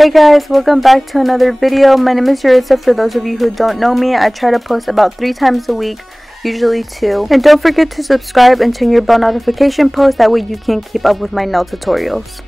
Hey guys, welcome back to another video. My name is Yuritsa. For those of you who don't know me, I try to post about three times a week, usually two. And don't forget to subscribe and turn your bell notification post, that way you can keep up with my nail tutorials.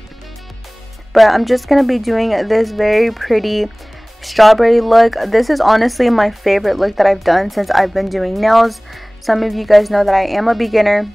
But I'm just going to be doing this very pretty strawberry look. This is honestly my favorite look that I've done since I've been doing nails. Some of you guys know that I am a beginner.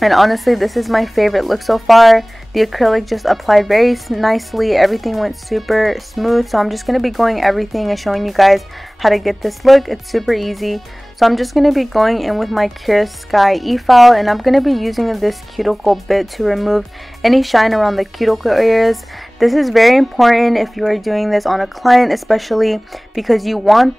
And honestly, this is my favorite look so far. The acrylic just applied very nicely. Everything went super smooth. So I'm just going to be going everything and showing you guys how to get this look. It's super easy. So I'm just going to be going in with my Kiara Sky e-file and I'm going to be using this cuticle bit to remove any shine around the cuticle areas. This is very important if you are doing this on a client especially because you want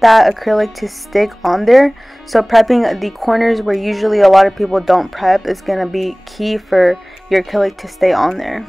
that acrylic to stick on there. So prepping the corners where usually a lot of people don't prep is going to be key for your acrylic to stay on there.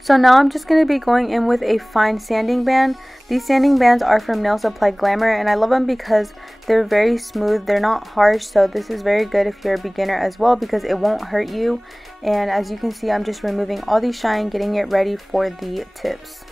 So now I'm just going to be going in with a fine sanding band. These sanding bands are from Nail Supply Glamour and I love them because they're very smooth. They're not harsh so this is very good if you're a beginner as well because it won't hurt you. And as you can see I'm just removing all the shine, getting it ready for the tips.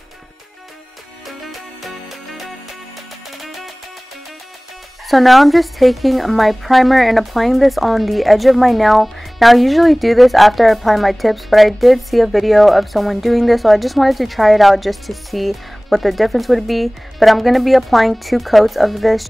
So now I'm just taking my primer and applying this on the edge of my nail. Now I usually do this after I apply my tips, but I did see a video of someone doing this, so I just wanted to try it out just to see what the difference would be. But I'm going to be applying two coats of this.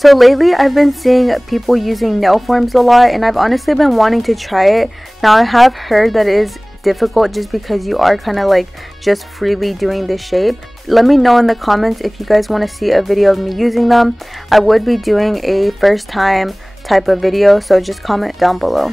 So lately I've been seeing people using nail forms a lot and I've honestly been wanting to try it. Now I have heard that it is difficult just because you are kind of like just freely doing this shape. Let me know in the comments if you guys want to see a video of me using them. I would be doing a first time type of video so just comment down below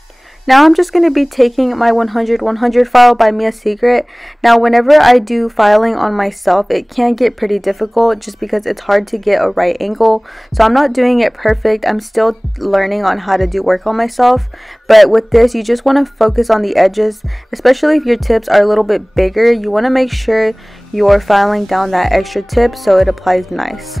now I'm just going to be taking my 100-100 file by Mia Secret. Now whenever I do filing on myself, it can get pretty difficult just because it's hard to get a right angle. So I'm not doing it perfect. I'm still learning on how to do work on myself. But with this, you just want to focus on the edges, especially if your tips are a little bit bigger. You want to make sure you're filing down that extra tip so it applies nice.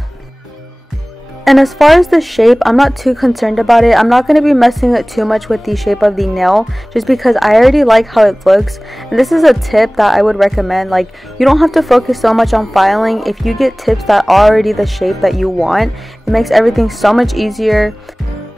And as far as the shape, I'm not too concerned about it. I'm not going to be messing it too much with the shape of the nail just because I already like how it looks. And this is a tip that I would recommend. Like, you don't have to focus so much on filing. If you get tips that are already the shape that you want, it makes everything so much easier.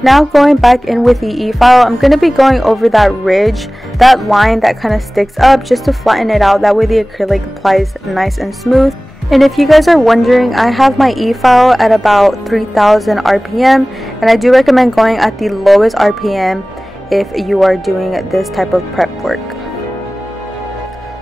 Now going back in with the e-file, I'm going to be going over that ridge, that line that kind of sticks up just to flatten it out. That way the acrylic applies nice and smooth. And if you guys are wondering, I have my e-file at about 3000 RPM and I do recommend going at the lowest RPM if you are doing this type of prep work.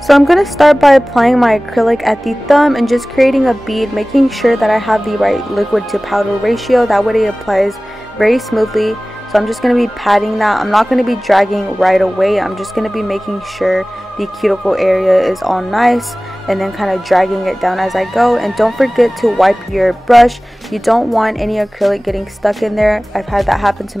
So I'm going to start by applying my acrylic at the thumb and just creating a bead, making sure that I have the right liquid to powder ratio. That way it applies very smoothly. So I'm just going to be patting that. I'm not going to be dragging right away. I'm just going to be making sure the cuticle area is all nice and then kind of dragging it down as I go. And don't forget to wipe your brush. You don't want any acrylic getting stuck in there. I've had that happen to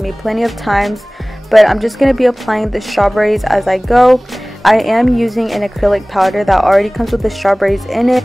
me plenty of times. But I'm just going to be applying the strawberries as I go. I am using an acrylic powder that already comes with the strawberries in it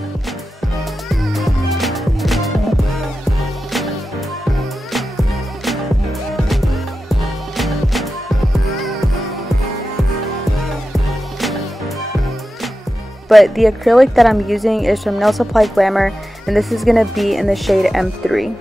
but the acrylic that I'm using is from Nail Supply Glamour and this is going to be in the shade M3.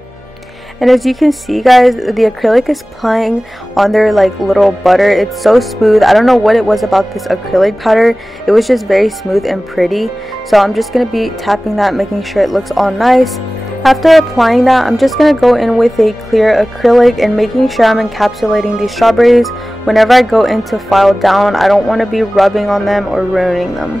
And as you can see guys, the acrylic is playing on their like little butter. It's so smooth. I don't know what it was about this acrylic powder. It was just very smooth and pretty. So I'm just going to be tapping that, making sure it looks all nice. After applying that, I'm just going to go in with a clear acrylic and making sure I'm encapsulating these strawberries. Whenever I go in to file down, I don't want to be rubbing on them or ruining them.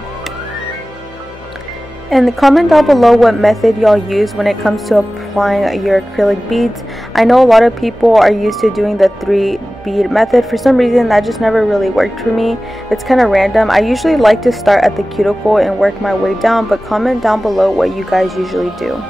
And comment down below what method y'all use when it comes to applying your acrylic beads. I know a lot of people are used to doing the three bead method. For some reason that just never really worked for me. It's kind of random. I usually like to start at the cuticle and work my way down but comment down below what you guys usually do.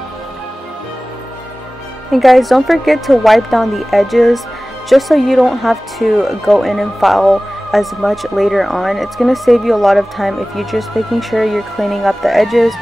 And guys, don't forget to wipe down the edges just so you don't have to go in and file as much later on. It's going to save you a lot of time if you're just making sure you're cleaning up the edges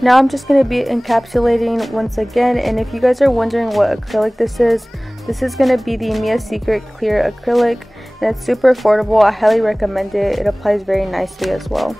Now I'm just going to be encapsulating once again and if you guys are wondering what acrylic this is, this is going to be the Mia Secret Clear Acrylic and it's super affordable. I highly recommend it. It applies very nicely as well.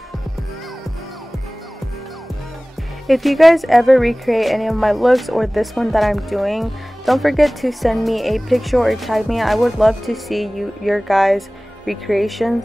If you guys ever recreate any of my looks or this one that I'm doing, don't forget to send me a picture or tag me. I would love to see you your guys' recreations.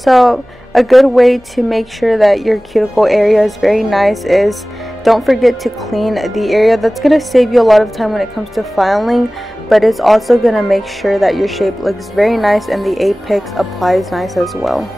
So a good way to make sure that your cuticle area is very nice is don't forget to clean the area. That's going to save you a lot of time when it comes to filing, but it's also going to make sure that your shape looks very nice and the apex applies nice as well.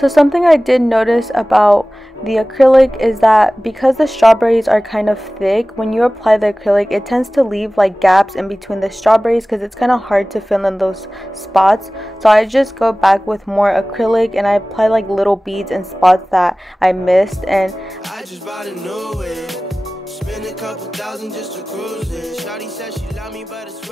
So something I did notice about the acrylic is that because the strawberries are kind of thick, when you apply the acrylic, it tends to leave like gaps in between the strawberries because it's kind of hard to fill in those spots. So I just go back with more acrylic and I apply like little beads and spots that I missed and I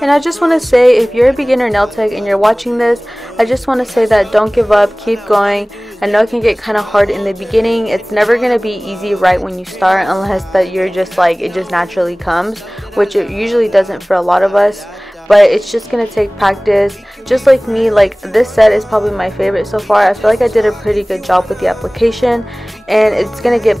and I just want to say, if you're a beginner nail tech and you're watching this, I just want to say that don't give up, keep going. I know it can get kind of hard in the beginning. It's never going to be easy right when you start unless that you're just like, it just naturally comes, which it usually doesn't for a lot of us but it's just gonna take practice. Just like me like this set is probably my favorite so far. I feel like I did a pretty good job with the application and it's gonna get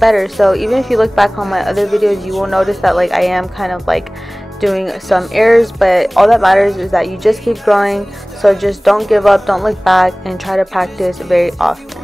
better. So even if you look back on my other videos you will notice that like I am kind of like doing some errors. But all that matters is that you just keep growing. So just don't give up don't look back and try to practice very often.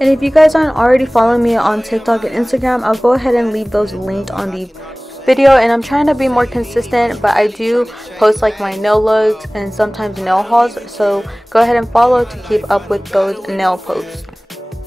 And if you guys aren't already following me on TikTok and Instagram, I'll go ahead and leave those linked on the video and I'm trying to be more consistent but I do post like my nail looks and sometimes nail hauls so go ahead and follow to keep up with those nail posts.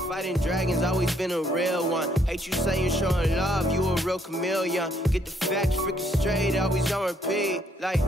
Fighting dragons always been a real one. Hate you saying showing love, you a real chameleon. Get the facts freaking straight, always on repeat. Like,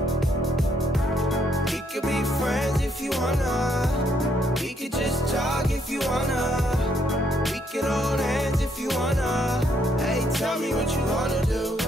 we could be friends if you wanna. We could just talk if you wanna. We could hold hands if you wanna. Hey, tell me what you wanna do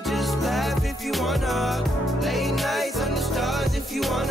could just laugh if you wanna. Late nights under stars if you wanna.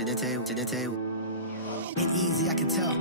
To the table, to the table. Ain't easy, I can tell.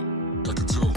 I can tell.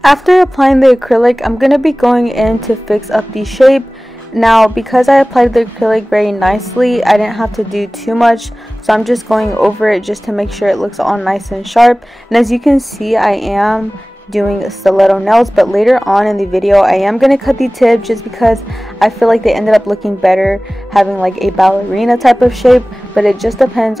After applying the acrylic, I'm going to be going in to fix up the shape. Now, because I applied the acrylic very nicely, I didn't have to do too much. So I'm just going over it just to make sure it looks all nice and sharp. And as you can see, I am doing stiletto nails but later on in the video I am going to cut the tip just because I feel like they ended up looking better having like a ballerina type of shape but it just depends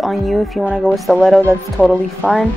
on you if you want to go with stiletto that's totally fine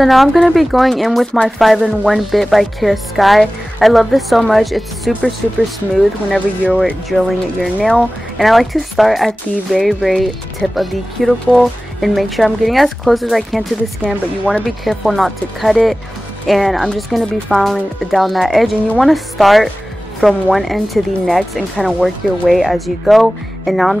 So now I'm going to be going in with my 5 in 1 bit by Kiara Sky. I love this so much. It's super super smooth whenever you're drilling your nail. And I like to start at the very very tip of the cuticle and make sure I'm getting as close as I can to the skin. But you want to be careful not to cut it. And I'm just going to be filing down that edge. And you want to start from one end to the next and kind of work your way as you go. And now I'm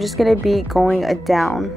just going to be going down.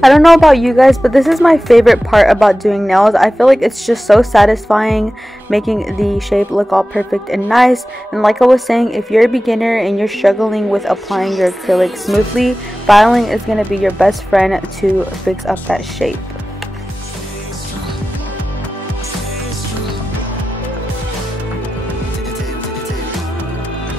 I don't know about you guys, but this is my favorite part about doing nails. I feel like it's just so satisfying making the shape look all perfect and nice. And like I was saying, if you're a beginner and you're struggling with applying your acrylic smoothly, filing is going to be your best friend to fix up that shape.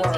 Two.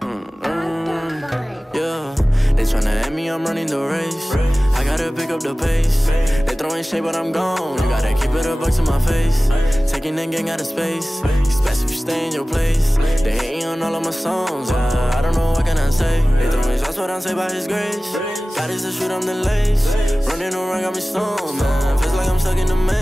Mm, yeah, they tryna at me, I'm running the race. I gotta pick up the pace. They throwing shade, but I'm gone. You gotta keep it a buck to my face. Taking that gang out of space. You best if you stay in your place. They hating on all of my songs. Yeah, I don't know what can I say. They throwing shots, but I'm saved by His grace. God is the shoot, I'm the lace. Running around, got me stoned, man. Feels like I'm stuck in the maze.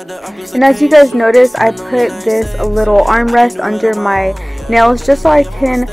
And as you guys notice, I put this little armrest under my nails just so I can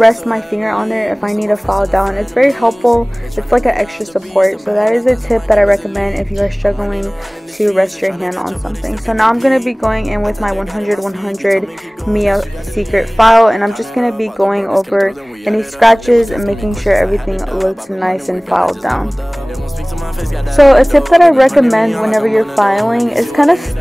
rest my finger on there if I need to file down. It's very helpful. It's like an extra support. So that is a tip that I recommend if you are struggling to rest your hand on something. So now I'm going to be going in with my 100-100 Mia Secret file and I'm just going to be going over any scratches and making sure everything looks nice and filed down. So a tip that I recommend whenever you're filing is kind of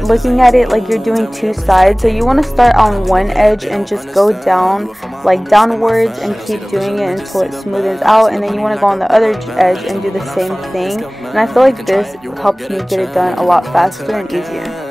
looking at it like you're doing two sides. So you want to start on one edge and just go down like downwards and keep doing it until it smoothens out and then you want to go on the other edge and do the same thing. And I feel like this helps me get it done a lot faster and easier.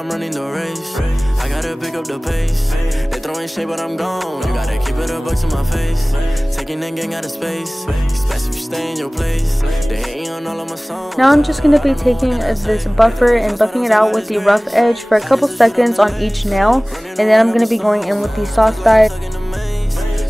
I'm running the race. I gotta pick up the pace. They throwing shade, but I'm gone. You gotta keep it a buck to my face. Taking that gang out of space. Especially if you stay in your place. They hating on all of my songs. Now I'm just gonna be taking this buffer and buffing it out with the rough edge for a couple seconds on each nail. And then I'm gonna be going in with the soft side.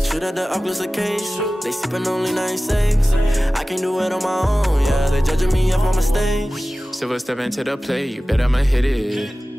Shoot at the Oculus case. They sipping only nine saves. I can do it on my own, yeah. They judging me off my mistakes. Silver step into the play, you bet I'ma hit it.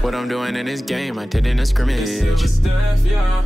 What I'm doing in this game, I did in a scrimmage.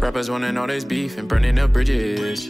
Rappers wanting all this beef and burning up bridges.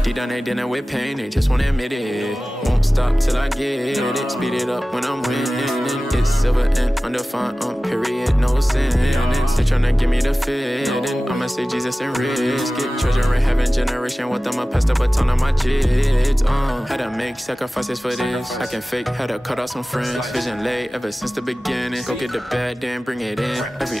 Deep down they dinner with pain, they just wanna admit it. Won't stop till I get it. Speed it up when I'm winning. It's silver and undefined, um, period, no sin. And they tryna give me the fitting. I'ma say Jesus and risk it. Treasure in heaven, generation with them, I pass the baton on my kids. Um, had to make sacrifices for this. I can fake, had to cut out some friends. Vision late ever since the beginning. Go get the bad, then bring it in. Every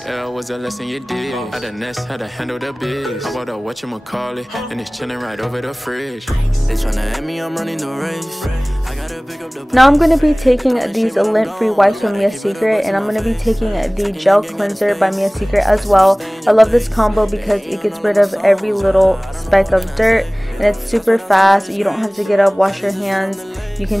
L was a lesson you did. At the nest, had to handle the biz. I bought a watch, call it. And it's chilling right over the fridge. Me, I'm running the race. now I'm going to be taking these lint-free wipes from Mia Secret and I'm going to be taking the gel cleanser by Mia Secret as well. I love this combo because it gets rid of every little speck of dirt and it's super fast. You don't have to get up, wash your hands. You can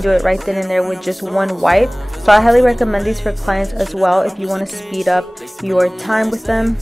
do it right then and there with just one wipe. So I highly recommend these for clients as well if you want to speed up your time with them.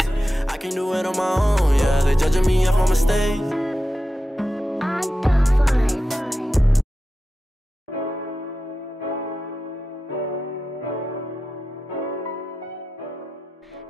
I can do it on my own, yeah they judging me if I'm a mistake.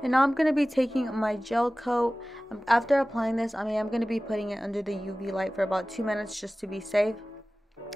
And now I'm going to be taking my gel coat. Um, after applying this, I mean, I'm going to be putting it under the UV light for about two minutes just to be safe.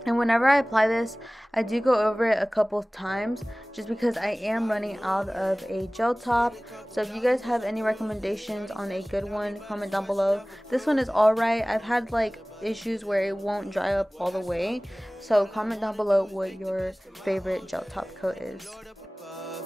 And whenever I apply this, I do go over it a couple of times just because I am running out of a gel top. So if you guys have any recommendations on a good one, comment down below. This one is alright. I've had like issues where it won't dry up all the way. So comment down below what your favorite gel top coat is.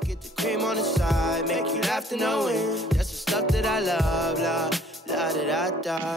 Get the cream on the side, make you laugh to know it. That's the stuff that I love, la, la da da da.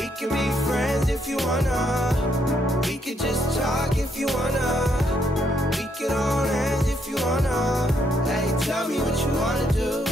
We can be friends if you wanna. We could just talk if you wanna. We could hold hands if you wanna. Hey, tell me what you wanna do.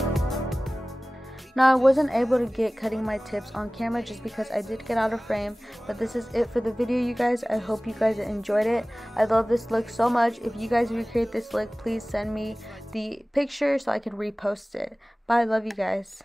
Now I wasn't able to get cutting my tips on camera just because I did get out of frame. But this is it for the video you guys. I hope you guys enjoyed it. I love this look so much. If you guys recreate this look, please send me the picture so I can repost it. Bye. Love you guys.